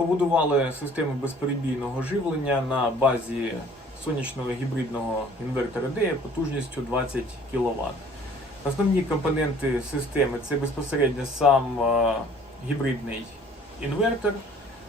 Побудували систему безперебійного живлення на базі сонячного гібридного інвертора DEA потужністю 20 кВт. Основні компоненти системи це безпосередньо сам е, гібридний інвертор,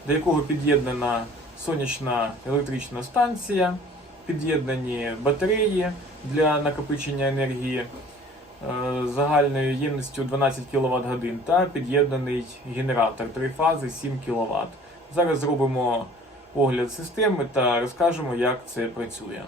до якого під'єднана сонячна електрична станція, під'єднані батареї для накопичення енергії е, загальною ємністю 12 кВт годин та під'єднаний генератор три фази 7 кВт. Зараз зробимо огляд системи та розкажемо, як це працює.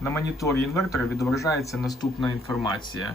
На моніторі інвертора відображається наступна інформація.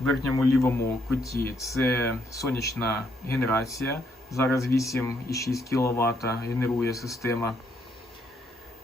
В верхньому лівому куті це сонячна генерація. Зараз 8,6 кВт генерує система.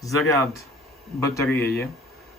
Заряд батареї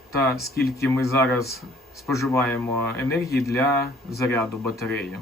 та скільки ми зараз споживаємо енергії для заряду батареї.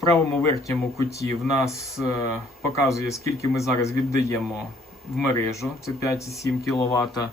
В правому верхньому куті в нас е, показує, скільки ми зараз віддаємо в мережу, це 5,7 кВт.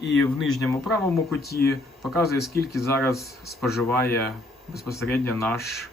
І в нижньому правому куті показує, скільки зараз споживає безпосередньо наш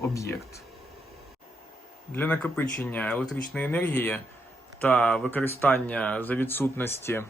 об'єкт. Для накопичення електричної енергії та використання за відсутності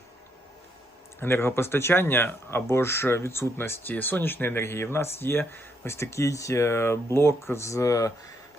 енергопостачання або ж відсутності сонячної енергії, в нас є ось такий е, блок з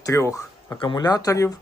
трьох акумуляторів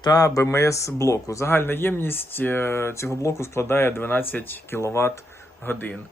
та БМС блоку. Загальна ємність е, цього блоку складає 12 кВт годин.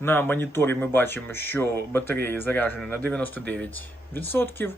На моніторі ми бачимо, що батареї заряджені на 99%.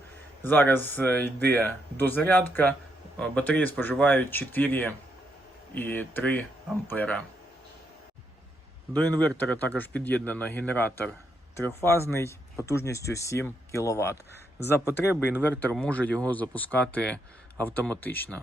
Зараз е, йде дозарядка. Е, Батареї споживають 4,3 ампера. До інвертора також під'єднано генератор трьохфазний потужністю 7 кВт. За потреби інвертор може його запускати автоматично.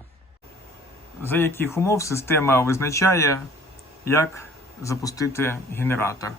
За яких умов система визначає, як запустити генератор.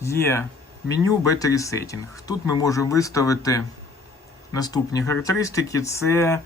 Є меню Battery Setting. Тут ми можемо виставити наступні характеристики: це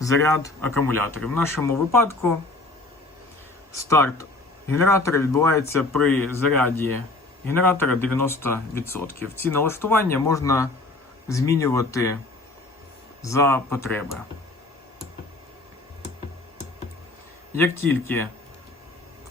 заряд акумуляторів. В нашому випадку старт генератора відбувається при заряді генератора 90%. Ці налаштування можна змінювати за потреби. Як тільки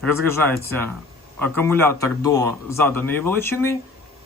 розряджається акумулятор до заданої величини,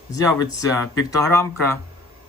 з'явиться піктограмка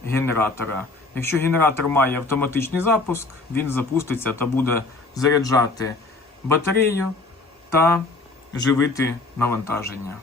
генератора. Якщо генератор має автоматичний запуск, він запуститься та буде заряджати батарею та живити навантаження.